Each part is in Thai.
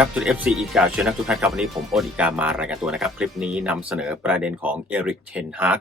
ครับจุด FC อีกาเชิญนักทุกท่านครับวันนี้ผมโอนิกามารายงานตัวนะครับ คลิปนี้นำเสนอประเด็นของเอริกเทนฮาก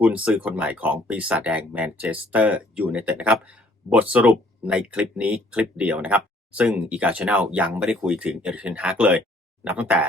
กุนซือคนใหม่ของปีศาจแดงแมนเชสเตอร์ยูไนเต็ดนะครับ บทสรุปในคลิปนี้คลิปเดียวนะครับ ซึ่งอีกาชแนลยังไม่ได้คุยถึงเอริกเทนฮากเลยนับตั้งแต่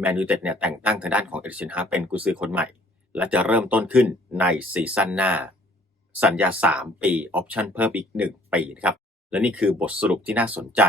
แมนยูเต็ดเนี่ยแต่งตั้งทางด้านของเอริกเทนฮากเป็นกุนซือคนใหม่ และจะเริ่มต้นขึ้นในซีซั่นหน้า สัญญา 3 ปีออปชั่นเพิ่มอีก 1 ปีนะครับและนี่คือบทสรุปที่น่าสนใจ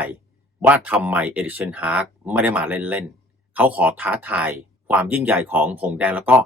ว่าทำไมเอริกเชนฮาร์กไม่ได้มาเล่นๆเขาขอท้าทายความยิ่งใหญ่ของหงแดงแล้วก็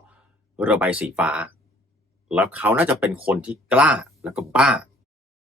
เรือใบสีฟ้า แล้วเขาน่าจะเป็นคนที่กล้าแล้วก็บ้า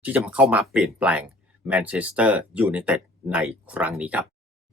ที่จะมาเข้ามาเปลี่ยนแปลงแมนเชสเตอร์ยูไนเต็ดในครั้งนี้ครับ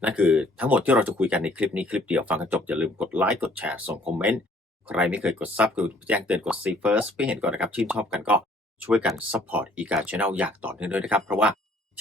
นั่นคือทั้งหมดที่เราจะคุยกันในคลิปนี้คลิปเดียวฟังกันจบ อย่าลืมกดไลค์กดแชร์ส่งคอมเมนต์ ใครไม่เคยกดซับกดแจ้งเตือนกด See First เพื่อเห็นก่อนนะครับชื่นชอบกันก็ช่วยกัน support อีกา Channel อยางต่อเนื่องด้วยนะครับ เพราะว่า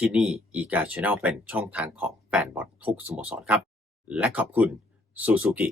ที่นี่ อีกา Channel เป็นช่องทางของแฟนบอลทุกสโมสรครับ และขอบคุณซูซูกิ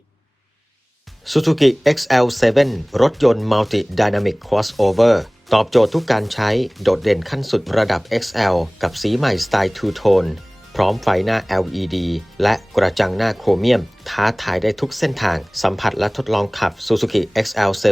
Suzuki XL7 รถยนต์ Multi Dynamic Crossover ตอบโจทย์ทุกการใช้โดดเด่นขั้นสุดระดับ XL กับสีใหม่สไตล์ Two Tone พร้อมไฟหน้า LED และกระจังหน้าโครเมียม ท้าทายได้ทุกเส้นทาง สัมผัสและทดลองขับ Suzuki XL7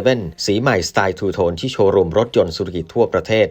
สีใหม่สไตล์ Two Tone ที่โชว์รูมรถยนต์ Suzuki ทั่วประเทศ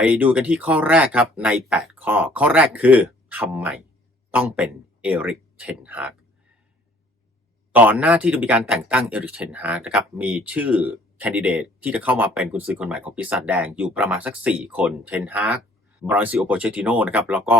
ไปดูกันที่ข้อแรกครับใน 8 ข้อ ข้อแรกคือทำไมต้องเป็นเอริกเทนฮากก่อนหน้าที่จะมีการแต่งตั้งเอริกเทนฮากนะครับมีชื่อแคนดิเดตที่จะเข้ามาเป็นกุนซือคนใหม่ของปีศาจแดงอยู่ประมาณสัก 4 คนเทนฮากบรอยซิโอโปเชติโนนะครับแล้วก็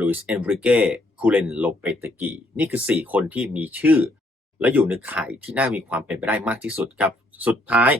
ลุยส์เอนริเก้คูเลนโลเปตกีนี่คือ 4 คนที่มีชื่อ และอยู่ในข่ายที่น่ามีความเป็นไปได้มากที่สุดครับสุดท้าย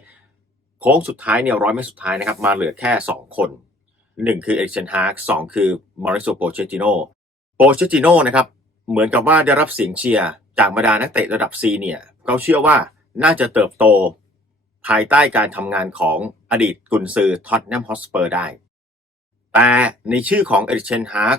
โค้งสุดท้ายเนี่ยร้อยไม่สุดท้ายนะครับมาเหลือแค่ 2 คน หนึ่งคือเอริกเชนฮาร์กสองคือมอริโซโปเชติโนโปเชติโนนะครับเหมือนกับว่าได้รับเสียงเชียร์จากบรรดานักเตะระดับซีเนี่ยเขาเชื่อว่าน่าจะเติบโตภายใต้การทำงานของอดีตกุนซือท็อตแนมฮอสเปอร์ได้ แต่ในชื่อของเอริกเชนฮาร์ก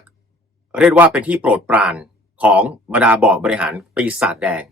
เรียกว่าเป็นที่โปรดปรานของบรรดาบอร์ดบริหารปีศาจแดง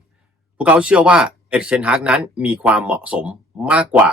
พวกเขาเชื่อว่าเอริกเชนฮาร์กนั้นมีความเหมาะสมมากกว่า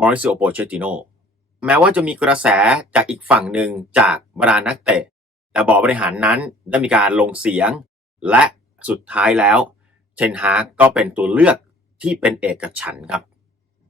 มอริซิโอโปเชติโน แม้ว่าจะมีกระแสจากอีกฝั่งหนึ่งจากบรรดานักเตะ แต่บอร์ดบริหารนั้นได้มีการลงเสียง และสุดท้ายแล้ว เชนฮากก็เป็นตัวเลือกที่เป็นเอกฉันท์ครับ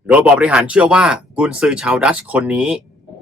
โดยบอร์ดบริหารเชื่อว่ากุนซือชาวดัชคนนี้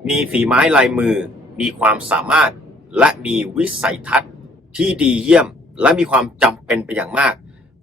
มีฝีไม้ลายมือ มีความสามารถ และมีวิสัยทัศน์ที่ดีเยี่ยม และมีความจำเป็นไปอย่างมาก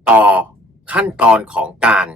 ต่อขั้นตอนของการ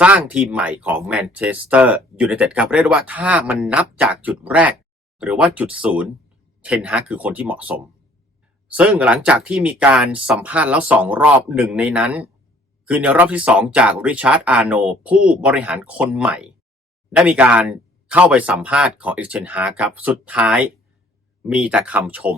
สร้างทีมใหม่ของแมนเชสเตอร์ยูไนเต็ดครับเรียกว่าถ้ามันนับจากจุดแรก หรือว่าจุดศูนย์เทนฮากคือคนที่เหมาะสม ซึ่งหลังจากที่มีการสัมภาษณ์แล้วสองรอบหนึ่งในนั้น คือในรอบที่สองจากริชาร์ดอาร์โนผู้บริหารคนใหม่ ได้มีการเข้าไปสัมภาษณ์ของเอ็กเชนฮาครับ สุดท้ายมีแต่คำชม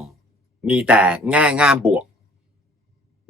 มีแต่แง่ง่ามบวก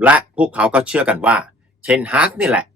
และพวกเขาก็เชื่อกันว่าเชนฮากนี่แหละ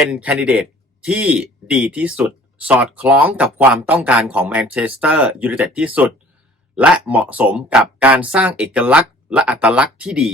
เป็นแคนดิเดตที่ดีที่สุด สอดคล้องกับความต้องการของแมนเชสเตอร์ยูไนเต็ดที่สุด และเหมาะสมกับการสร้างเอกลักษณ์ และอัตลักษณ์ที่ดี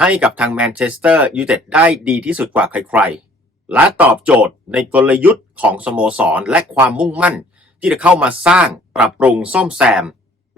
ให้กับทางแมนเชสเตอร์ยูไนเต็ดได้ดีที่สุดกว่าใครๆ และตอบโจทย์ในกลยุทธ์ของสโมสรและความมุ่งมั่น ที่จะเข้ามาสร้างปรับปรุงซ่อมแซม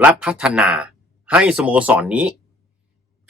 และพัฒนาให้สโมสรนนี้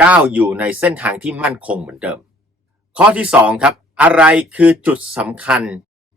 ก้าวอยู่ในเส้นทางที่มั่นคงเหมือนเดิม ข้อที่ 2 ครับ อะไรคือจุดสำคัญ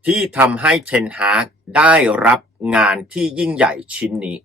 ที่ทำให้เชนฮากได้รับงานที่ยิ่งใหญ่ชิ้นนี้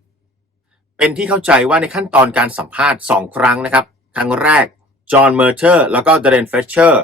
เป็นที่เข้าใจว่าในขั้นตอนการสัมภาษณ์ 2 ครั้งนะครับ ครั้งแรก จอห์นเมอร์เชอร์แล้วก็เดรนเฟชเชอร์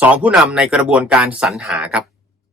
สองผู้นำในกระบวนการสรรหาครับ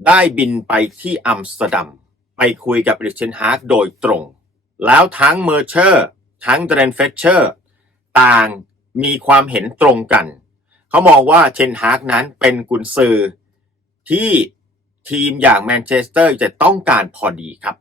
ได้บินไปที่อัมสเตอร์ดัม ไปคุยกับริชเชนฮาร์กโดยตรง แล้วทั้งเมอร์เชอร์ ทั้งเดรนเฟชเชอร์ ต่างมีความเห็นตรงกัน เขามองว่าเชนฮาร์กนั้นเป็นกุนซือที่ทีมอย่างแมนเชสเตอร์จะต้องการพอดีครับ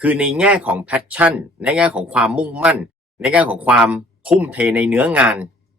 คือในแง่ของแพชชั่น ในแง่ของความมุ่งมั่น ในแง่ของความทุ่มเทในเนื้องาน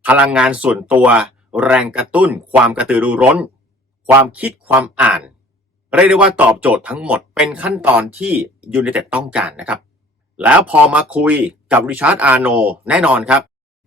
พลังงานส่วนตัว แรงกระตุ้น ความกระตือรือร้น ความคิดความอ่านเรียกได้ว่าตอบโจทย์ทั้งหมดเป็นขั้นตอนที่ยูไนเต็ดต้องการนะครับ แล้วพอมาคุยกับริชาร์ดอาร์โนแน่นอนครับ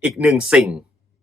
อีกหนึ่งสิ่ง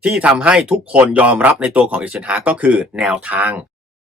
ที่ทำให้ทุกคนยอมรับในตัวของเอเชนฮาก็คือแนวทาง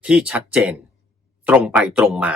ที่ชัดเจน ตรงไปตรงมา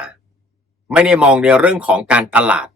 ไม่ได้มองในเรื่องของการตลาด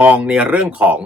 มองในเรื่องของ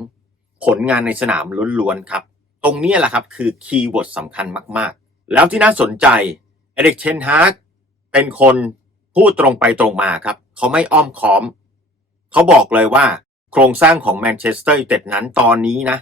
ผลงานในสนามล้วนๆครับ ตรงนี้แหละครับคือคีย์เวิร์ดสำคัญมากๆ แล้วที่น่าสนใจเอริกเชนฮาร์กเป็นคนพูดตรงไปตรงมาครับ เขาไม่อ้อมค้อม เขาบอกเลยว่า โครงสร้างของแมนเชสเตอร์ยูไนเต็ดนั้นตอนนี้นะ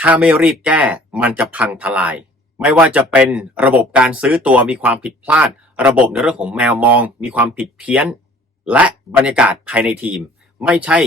ถ้าไม่รีบแก้มันจะพังทลาย ไม่ว่าจะเป็นระบบการซื้อตัวมีความผิดพลาด ระบบในเรื่องของแมวมอง มีความผิดเพี้ยน และบรรยากาศภายในทีม ไม่ใช่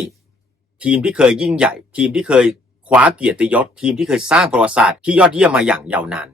ทีมที่เคยยิ่งใหญ่ ทีมที่เคยคว้าเกียรติยศทีมที่เคยสร้างประวัติศาสตร์ที่ยอดเยี่ยมมาอย่างยาวนาน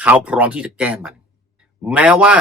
เขาพร้อมที่จะแก้มัน แม้ว่า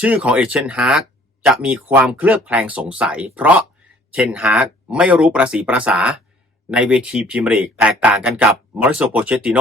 ชื่อของเอเชนฮาร์กจะมีความเคลือบแคลงสงสัย เพราะเชนฮาร์กไม่รู้ประสีประสาในเวทีพรีเมียร์ลีกแตกต่างกันกับมอริโซโปเชติโน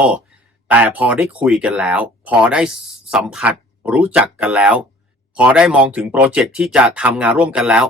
แต่พอได้คุยกันแล้ว พอได้สัมผัสรู้จักกันแล้ว พอได้มองถึงโปรเจกต์ที่จะทำงานร่วมกันแล้ว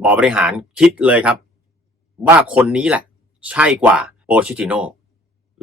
หมอบริหารคิดเลยครับ ว่าคนนี้แหละ ใช่กว่าโปชตติโน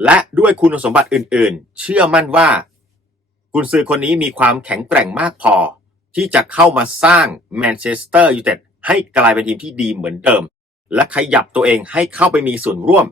และด้วยคุณสมบัติอื่นๆ เชื่อมั่นว่า กุนซือคนนี้มีความแข็งแกร่งมากพอ ที่จะเข้ามาสร้างแมนเชสเตอร์ยูไนเต็ดให้กลายเป็นทีมที่ดีเหมือนเดิม และขยับตัวเองให้เข้าไปมีส่วนร่วม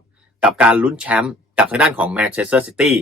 กับการลุ้นแชมป์กับทางด้านของแมนเชสเตอร์ซิตี้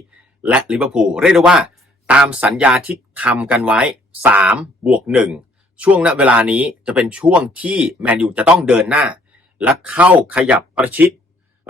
และลิเวอร์พูลเรียกได้ว่าตามสัญญาที่ทำกันไว้3บวก1ช่วงณเวลานี้จะเป็นช่วงที่แมนยูจะต้องเดินหน้า และเข้าขยับประชิด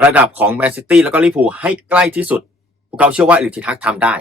ระดับของแมนซิตี้แล้วก็ลิเวอร์พูลให้ใกล้ที่สุดพวกเขาเชื่อว่าอิลิทิทักทำได้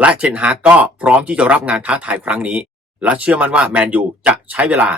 และเชนฮาก็พร้อมที่จะรับงานท้าทายครั้งนี้ และเชื่อมั่นว่าแมนยูจะใช้เวลา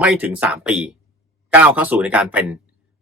ไม่ถึง 3 ปีก้าวเข้าสู่ในการเป็น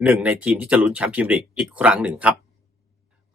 หนึ่งในทีมที่จะลุ้นแชมป์พรีเมียร์ลีกอีกครั้งหนึ่งครับ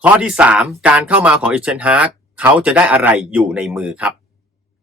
ข้อที่ 3 การเข้ามาของอิเชนฮากเขาจะได้อะไรอยู่ในมือครับ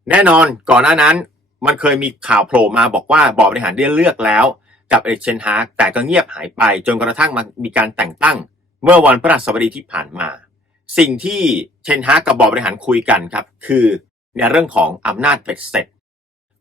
แน่นอนก่อนหน้านั้นมันเคยมีข่าวโผล่มาบอกว่าบอร์ดบริหารได้เลือกแล้วกับเอริกเชนฮากแต่ก็เงียบหายไปจนกระทั่งมามีการแต่งตั้ง เมื่อวันพฤหัสบดีที่ผ่านมา สิ่งที่เชนฮากกับบอร์ดบริหารคุยกันครับ คือในเรื่องของอำนาจเป็ดเสร็จ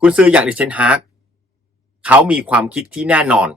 คุณซื้ออย่างดิเชนฮากเขามีความคิดที่แน่นอน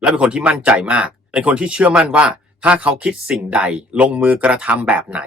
และเป็นคนที่มั่นใจมาก เป็นคนที่เชื่อมั่นว่า ถ้าเขาคิดสิ่งใดลงมือกระทำแบบไหน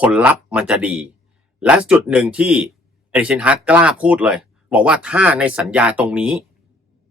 ผลลัพธ์มันจะดี และจุดหนึ่งที่เอริเชนฮากกล้าพูดเลย บอกว่าถ้าในสัญญาตรงนี้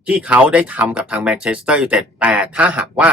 ที่เขาได้ทำกับทางแมนเชสเตอร์ยูไนเต็ดแต่ถ้าหากว่า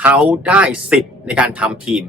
เขาได้สิทธิ์ในการทำทีม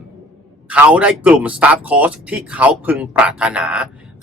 เขาได้กลุ่มสตาฟโค้ชที่เขาพึงปรารถนา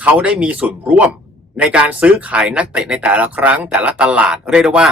เขาได้มีส่วนร่วมในการซื้อขายนักเตะในแต่ละครั้งแต่ละตลาดเรียกได้ว่า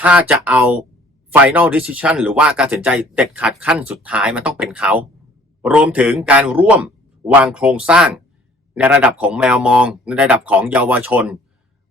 ถ้าจะเอา Final Decision หรือว่าการตัดสินใจเด็ดขาดขั้นสุดท้ายมันต้องเป็นเขา รวมถึงการร่วมวางโครงสร้าง ในระดับของแมวมอง ในระดับของเยาวชน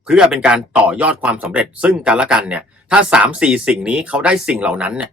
เพื่อเป็นการต่อยอดความสำเร็จซึ่งกันและกันเนี่ยถ้าสามสี่สิ่งนี้เขาได้สิ่งเหล่านั้นเนี่ย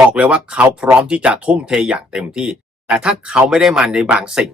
บอกเลยว่าเขาพร้อมที่จะทุ่มเทอย่างเต็มที่ แต่ถ้าเขาไม่ได้มันในบางสิ่ง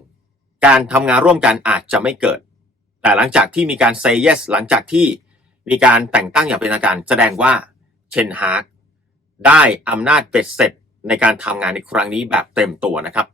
การทำงานร่วมกันอาจจะไม่เกิด แต่หลังจากที่มีการ say yes หลังจากที่มีการแต่งตั้งอย่างเป็นทางการแสดงว่าเชนฮาร์ก ได้อำนาจเป็ดเสร็จในการทำงานในครั้งนี้แบบเต็มตัวนะครับ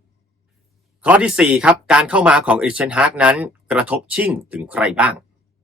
ข้อทีสี่4 ครับ การเข้ามาของเอริกเชนฮาร์กนั้นกระทบชิ่งถึงใครบ้าง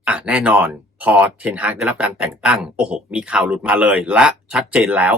อะแน่นอน พอเทนฮากได้รับการแต่งตั้ง โอ้โห มีข่าวหลุดมาเลย และชัดเจนแล้ว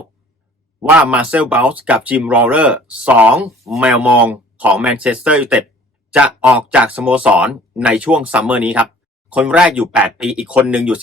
ว่ามาเซลเบลส์กับจิมโรเลอร์สองแมวมองของแมนเชสเตอร์ยูไนเต็ดจะออกจากสโมสรในช่วงซัมเมอร์นี้ครับ คนแรกอยู่ 8 ปี อีกคนหนึ่งอยู่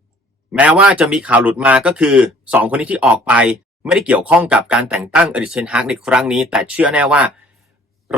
16 แม้ว่าจะมีข่าวหลุดมาก็คือ 2 คนนี้ที่ออกไป ไม่ได้เกี่ยวข้องกับการแต่งตั้งเอริเชนฮากในครั้งนี้ แต่เชื่อแน่ว่า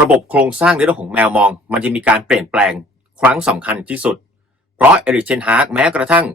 ระบบโครงสร้างในเรื่องของแมวมอง มันจะมีการเปลี่ยนแปลงครั้งสำคัญที่สุด เพราะเอริเชนฮากแม้กระทั่ง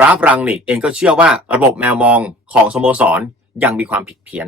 ราฟรังนิกเองก็เชื่อว่าระบบแมวมองของสโมสรยังมีความผิดเพี้ยน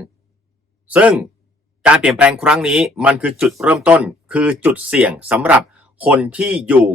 ซึ่งการเปลี่ยนแปลงครั้งนี้มันคือจุดเริ่มต้นคือจุดเสี่ยงสำหรับคนที่อยู่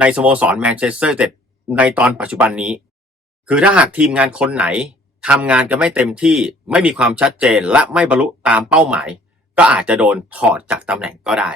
ในสโมสรแมนเชสเตอร์ยูไนเต็ดในตอนปัจจุบันนี้ คือถ้าหากทีมงานคนไหน ทำงานกันไม่เต็มที่ไม่มีความชัดเจนและไม่บรรลุตามเป้าหมาย ก็อาจจะโดนถอดจากตำแหน่งก็ได้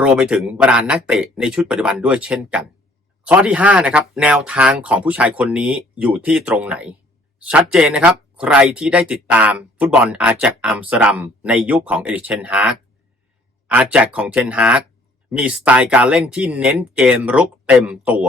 รวมไปถึงบรรดานักเตะในชุดปัจจุบันด้วยเช่นกัน ข้อที่5นะครับแนวทางของผู้ชายคนนี้อยู่ที่ตรงไหน ชัดเจนนะครับ ใครที่ได้ติดตามฟุตบอลอาแจกอัมสรัมในยุคของเอริกเชนฮากอาแจกของเชนฮากมีสไตล์การเล่นที่เน้นเกมรุกเต็มตัว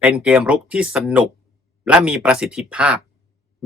เป็นเกมรุกที่สนุกและมีประสิทธิภาพ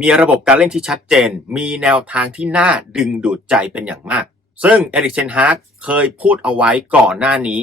มีระบบการเล่นที่ชัดเจน มีแนวทางที่น่าดึงดูดใจเป็นอย่างมาก ซึ่งเอริกเชนฮาร์กเคยพูดเอาไว้ก่อนหน้านี้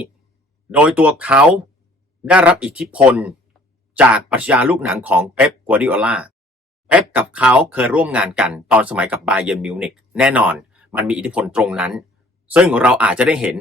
โดยตัวเขาได้รับอิทธิพลจากปรัชญาลูกหนังของเป๊ปกัวดิโอลาเป๊ปกับเขาเคยร่วมงานกันตอนสมัยกับบาเย r n มิวนิกแน่นอนมันมีอิทธิพลตรงนั้น ซึ่งเราอาจจะได้เห็น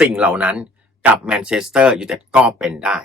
สิ่งเหล่านั้นกับแมนเชสเตอร์ยูไนเต็ดก็เป็นได้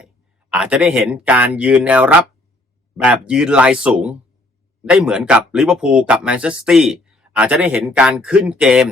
อาจจะได้เห็นการยืนแนวรับแบบยืนลายสูง ได้เหมือนกับลิเวอร์พูลกับแมนเชสเตอร์อาจจะได้เห็นการขึ้นเกม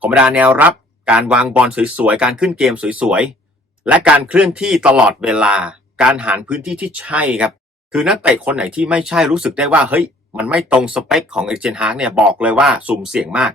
ของบรรดาแนวรับการวางบอลสวยๆ การขึ้นเกมสวยๆ และการเคลื่อนที่ตลอดเวลา การหารพื้นที่ที่ใช่ครับ คือนักเตะคนไหนที่ไม่ใช่รู้สึกได้ว่า เฮ้ย มันไม่ตรงสเปคของเอเจนฮาร์กเนี่ยบอกเลยว่าสุ่มเสี่ยงมาก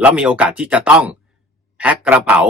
แล้วมีโอกาสที่จะต้องแพ็คกระเป๋า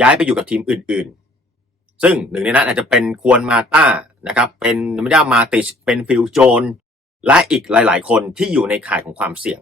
ย้ายไปอยู่กับทีมอื่นๆ ซึ่งหนึ่งในนั้นอาจจะเป็นควรมาต้านะครับ เป็นมิดามาติช เป็นฟิลโจน และอีกหลาย ๆ คนที่อยู่ในข่ายของความเสี่ยง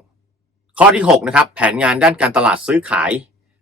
ข้อที่ 6 นะครับ แผนงานด้านการตลาดซื้อขาย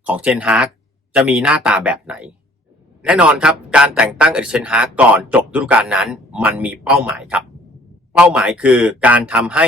ของเชนฮาร์กจะมีหน้าตาแบบไหน แน่นอนครับ การแต่งตั้งเอริกเชนฮาร์กก่อนจบฤดูกาลนั้น มันมีเป้าหมายครับ เป้าหมายคือการทำให้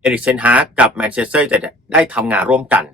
เอริกเชนฮาร์กกับแมนเชสเตอร์ไนเดได้ทำงานร่วมกัน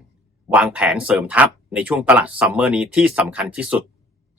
วางแผนเสริมทัพในช่วงตลาดซัมเมอร์นี้ที่สำคัญที่สุด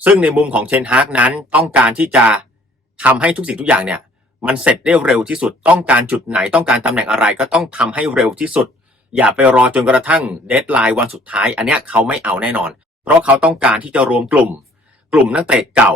ซึ่งในมุมของเชนฮาร์กนั้นต้องการที่จะทำให้ทุกสิ่งทุกอย่างเนี่ย มันเสร็จได้เร็วที่สุด ต้องการจุดไหนต้องการตำแหน่งอะไรก็ต้องทำให้เร็วที่สุด อย่าไปรอจนกระทั่งเดทไลน์วันสุดท้าย อันเนี้ยเขาไม่เอาแน่นอน เพราะเขาต้องการที่จะรวมกลุ่ม กลุ่มนักเตะเก่า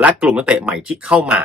และกลุ่มนักเตะใหม่ที่เข้ามา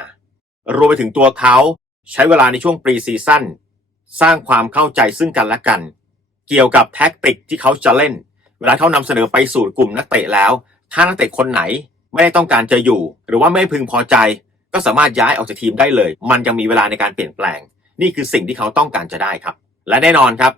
รวมไปถึงตัวเขาใช้เวลาในช่วงปรีซีซั่นสร้างความเข้าใจซึ่งกันและกัน เกี่ยวกับแท็กติกที่เขาจะเล่น เวลาเขานำเสนอไปสู่กลุ่มนักเตะแล้ว ถ้านักเตะคนไหนไม่ได้ต้องการจะอยู่ หรือว่าไม่พึงพอใจ ก็สามารถย้ายออกจากทีมได้เลย มันยังมีเวลาในการเปลี่ยนแปลง นี่คือสิ่งที่เขาต้องการจะได้ครับ และแน่นอนครับ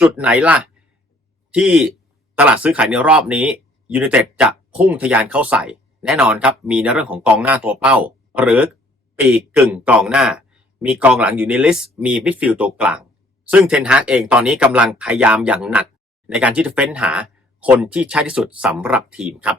จุดไหนล่ะ ที่ตลาดซื้อขายในรอบนี้ยู i นเต็ดจะพุ่งทะยานเข้าใส่ แน่นอนครับ มีในเรื่องของกองหน้าตัวเป้า หรือปีกกึ่งกองหน้า มีกองหลังอยู่ในลิสต์มีมิดฟิลด์ตัวกลาง ซึ่งเทนฮากเองตอนนี้กำลังพยายามอย่างหนัก ในการที่จะเฟ้นหาคนที่ใช่ที่สุดสำหรับทีมครับ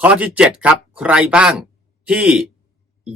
ข้อที่ 7 ครับ ใครบ้างที่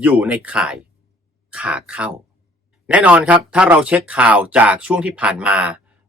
อยู่ในข่ายขาเข้า แน่นอนครับ ถ้าเราเช็คข่าวจากช่วงที่ผ่านมา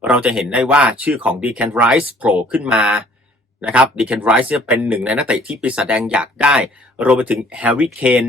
เราจะเห็นได้ว่าชื่อของดีแคนไรส์โผล่ขึ้นมานะครับดีแคนไรส์เนี่ยเป็นหนึ่งในนักเตะที่ปีศาจแดงอยากได้รวมไปถึงแฮร์รี่เคน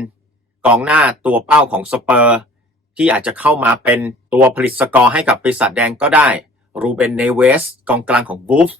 กองหน้าตัวเป้าของสเปอร์ที่อาจจะเข้ามาเป็นตัวผลิตสกอร์ให้กับปีศาจแดงก็ได้รูเบนเนเวสกองกลางของบูฟ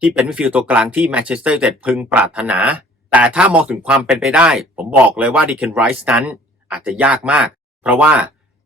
ที่เป็นมิฟิลตัวกลางที่แมนเชสเตอร์ยูไนเต็ดพึงปรารถนา แต่ถ้ามองถึงความเป็นไปได้ ผมบอกเลยว่าดีเคนไรส์นั้นอาจจะยากมาก เพราะว่า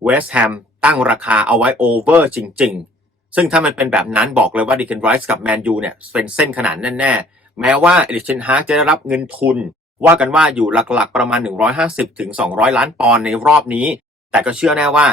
เวสต์แฮมตั้งราคาเอาไว้โอเวอร์จริง ๆ ซึ่งถ้ามันเป็นแบบนั้นบอกเลยว่าดีเคนไรส์กับแมนยูเนี่ยเป็นเส้นขนาดแน่ๆ แม้ว่าเอริกเชนฮาร์กจะได้รับเงินทุน ว่ากันว่าอยู่หลักๆประมาณ 150ถึง200 ล้านปอนด์ในรอบนี้ แต่ก็เชื่อแน่ว่า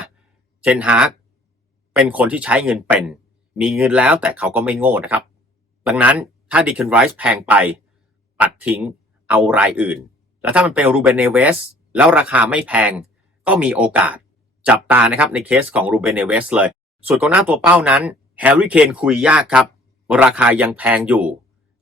เชนฮาร์กเป็นคนที่ใช้เงินเป็น มีเงินแล้วแต่เขาก็ไม่โง่นะครับ ดังนั้นถ้าดีเคนไรส์แพงไปปัดทิ้ง เอารายอื่น แล้วถ้ามันเป็นรูเบนเนเวสแล้วราคาไม่แพงก็มีโอกาสจับตานะครับในเคสของรูเบนเนเวสเลย ส่วนกองหน้าตัวเป้านั้นแฮร์รี่เคนคุยยากครับ ราคายังแพงอยู่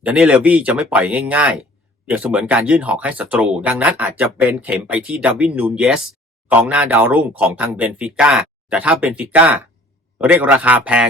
ดานนี่เลวี่จะไม่ปล่อยง่ายๆเปรียบเสมือนการยื่นหอกให้ศัตรู ดังนั้นอาจจะเป็นเข็มไปที่ดาวินนูนเยสกองหน้าดาวรุ่งของทางเบนฟิก้าแต่ถ้าเบนฟิก้าเรียกราคาแพง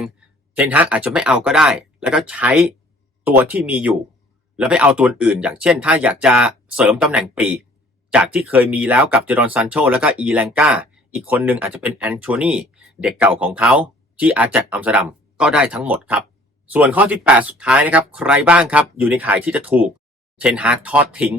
เทนฮักอาจจะไม่เอาก็ได้ แล้วก็ใช้ตัวที่มีอยู่ แล้วไปเอาตัวอื่น อย่างเช่น ถ้าอยากจะเสริมตำแหน่งปีกจากที่เคยมีแล้วกับเจรอนซันโชแล้วก็อีแลงกาอีกคนหนึ่งอาจจะเป็นแอนโทนีเด็กเก่าของเขาที่อาแจ็คอัมสเตอร์ดัมก็ได้ทั้งหมดครับ ส่วนข้อที่ 8 สุดท้ายนะครับ ใครบ้างครับ อยู่ในข่ายที่จะถูกเชนฮาร์กทอดทิ้ง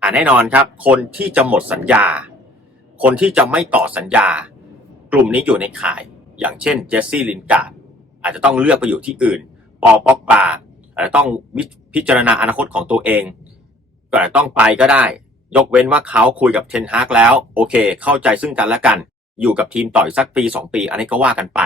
อ่าแน่นอนครับ คนที่จะหมดสัญญา คนที่จะไม่ต่อสัญญา กลุ่มนี้อยู่ในข่าย อย่างเช่นเจสซี่ลินการ์ดอาจจะต้องเลือกไปอยู่ที่อื่น ปอป็อกบา อาจจะต้องพิจารณาอนาคตของตัวเองก็อาจจะต้องไปก็ได้ ยกเว้นว่าเขาคุยกับเทนฮากแล้ว โอเค เข้าใจซึ่งกันและกัน อยู่กับทีมต่อยสักปี 2 ปี อันนี้ก็ว่ากันไป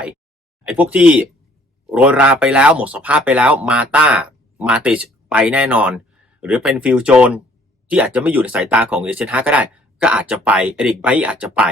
ไอ้พวกที่โรยราไปแล้วหมดสภาพไปแล้วมาต้ามาติชไปแน่นอน หรือเป็นฟิลโจนที่อาจจะไม่อยู่ในสายตาของเอเชนฮากก็ได้ ก็อาจจะไปเอริกไบอาจจะไป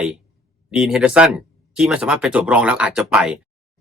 ดีนเฮนเดอร์สันที่ไม่สามารถเป็นตัวรองแล้วอาจจะไป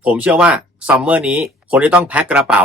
ผมเชื่อว่าซัมเมอร์นี้คนที่ต้องแพ็คกระเป๋า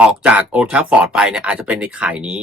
ออกจากโอลด์แทฟฟอร์ดไปเนี่ยอาจจะเป็นในข่ายนี้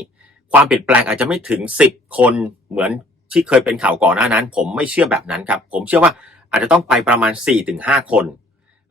ความเปลี่ยนแปลงอาจจะไม่ถึง 10 คนเหมือนที่เคยเป็นข่าวก่อนหน้านั้น ผมไม่เชื่อแบบนั้นครับ ผมเชื่อว่าอาจจะต้องไปประมาณ 4-5 คน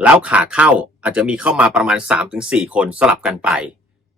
แล้วขาเข้าอาจจะมีเข้ามาประมาณ 3-4 คนสลับกันไป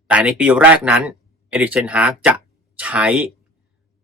แต่ในปีแรกนั้นเอริกเชนฮาร์กจะใช้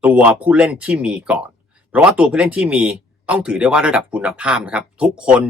ตัวผู้เล่นที่มีก่อน เพราะว่าตัวผู้เล่นที่มีต้องถือได้ว่าระดับคุณภาพนะครับ ทุกคน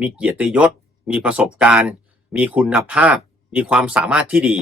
มีเกียรติยศ มีประสบการณ์ มีคุณภาพ มีความสามารถที่ดี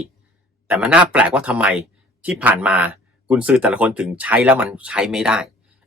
แต่มันน่าแปลกว่าทำไมที่ผ่านมากุนซือแต่ละคนถึงใช้แล้วมันใช้ไม่ได้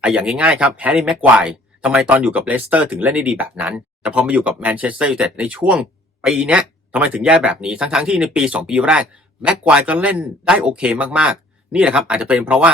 อะอย่างง่ายๆครับแฮร์รี่แม็กควายทำไมตอนอยู่กับเลสเตอร์ถึงเล่นได้ดีแบบนั้น แต่พอมาอยู่กับแมนเชสเตอร์ยูไนเต็ดในช่วงปีนี้ทำไมถึงแย่แบบนี้ทั้งๆที่ในปี 2 ปีแรกแม็กควายก็เล่นได้โอเคมากๆ นี่แหละครับอาจจะเป็นเพราะว่า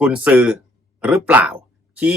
กุนซือหรือเปล่าที่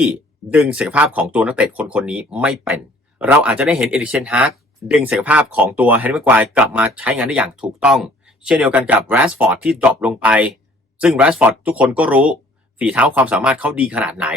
ดึงศักยภาพของตัวนักเตะคนคนๆนี้ไม่เป็น เราอาจจะได้เห็นเอริเชนฮาร์ก ดึงศักยภาพของตัวแฮร์รี่แม็กควายกลับมาใช้งานได้อย่างถูกต้อง เช่นเดียวกันกับแรสฟอร์ดที่ดรอปลงไป ซึ่งแรสฟอร์ดทุกคนก็รู้ฝีเท้าความสามารถเขาดีขนาดไหน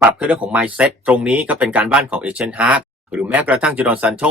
ปรับเรื่องของ mindset ตรงนี้ก็เป็นการบ้านของเอเชนฮาร์กหรือแม้กระทั่งจอร์นซันโช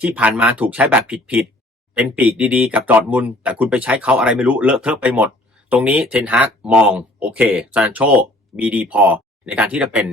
ที่ผ่านมาถูกใช้แบบผิดๆเป็นปีกดีๆ กับดอร์ทมุน แต่คุณไปใช้เขาอะไรไม่รู้เลอะเทอะไปหมด ตรงนี้เทนฮาร์กมองโอเคซันโชมีดีพอ ในการที่จะเป็น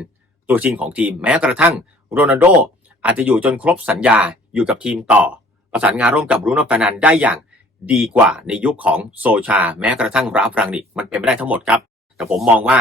ตัวจริงของทีม แม้กระทั่งโรนัลโด อาจจะอยู่จนครบสัญญาอยู่กับทีมต่อ ประสานงานร่วมกับรูโน่ฟานันได้อย่างดีกว่าในยุคของโซชา แม้กระทั่งราฟรังนิกมันเป็นไม่ได้ทั้งหมดครับ แต่ผมมองว่า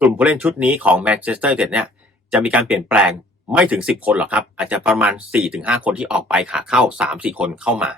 กลุ่มผู้เล่นชุดนี้ของแมนเชสเตอร์ยูไนเต็ดเนี่ยจะมีการเปลี่ยนแปลงไม่ถึง 10 คนหรอกครับ อาจจะประมาณ 4-5 คนที่ออกไปขาเข้า 3-4 คนเข้ามา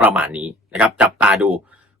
ประมาณนี้นะครับจับตาดู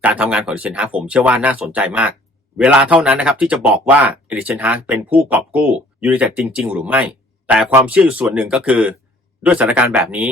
การทำงานของเอริเชนฮาผมเชื่อว่าน่าสนใจมาก เวลาเท่านั้นนะครับที่จะบอกว่าเอริเชนฮาเป็นผู้กอบกู้ยูไนเต็ดจริง ๆ หรือไม่ แต่ความเชื่ออยู่ส่วนหนึ่งก็คือ ด้วยสถานการณ์แบบนี้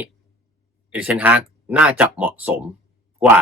เอริกเชนฮากน่าจะเหมาะสมกว่า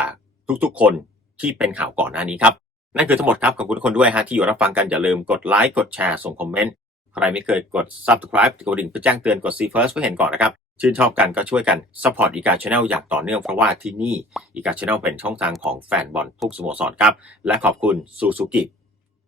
ทุกๆ คนที่เป็นข่าวก่อนหน้านี้ครับ นั่นคือทั้งหมดครับขอบคุณทุกคนด้วยฮะที่อยู่รับฟังกันอย่าลืมกดไลค์กดแชร์ส่งคอมเมนต์ใครไม่เคยกด subscribe กดกระดิ่งเพื่อแจ้งเตือนกด see first เพื่อเห็นก่อนนะครับ ชื่นชอบกันก็ช่วยกัน support อีกา channel อย่างต่อเนื่องเพราะว่าที่นี่อีกา channel เป็นช่องทางของแฟนบอลทุกสโมสรครับ และขอบคุณซูซูกิ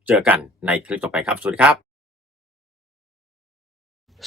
เจอกันในคลิปต่อไปครับ สวัสดีครับ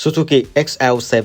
Suzuki XL7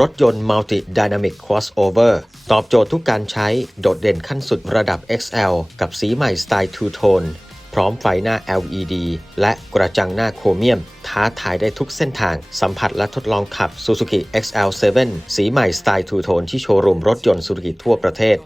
รถยนต์ Multi Dynamic Crossover ตอบโจทย์ทุกการใช้โดดเด่นขั้นสุดระดับ XL กับสีใหม่สไตล์ Two Tone พร้อมไฟหน้า LED และกระจังหน้าโครเมียม ท้าทายได้ทุกเส้นทาง สัมผัสและทดลองขับ Suzuki XL7 สีใหม่สไตล์ Two Tone ที่โชว์รูมรถยนต์ Suzuki ทั่วประเทศ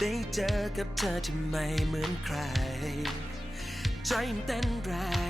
ได้เจอกับเธอที่ไม่เหมือนใครใจเต้นแรง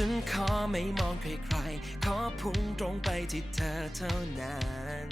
ฉันขอไม่มองใครๆ ขอพุ่งตรงไปที่เธอเท่านั้น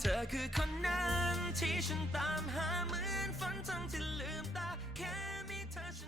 เธอคือคนนั้นที่ฉันตามหาเหมือนฝันจำที่ลืมตา แค่มีเธอฉัน